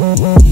Mm-hmm.